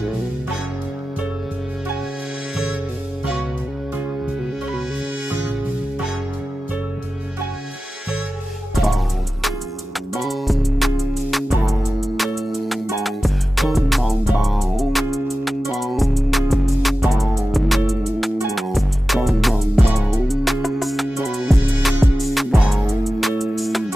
day.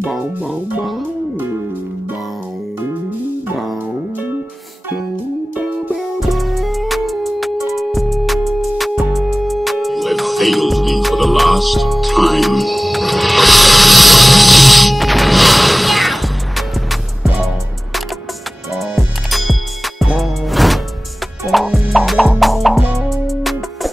You have. Failed me for the last time.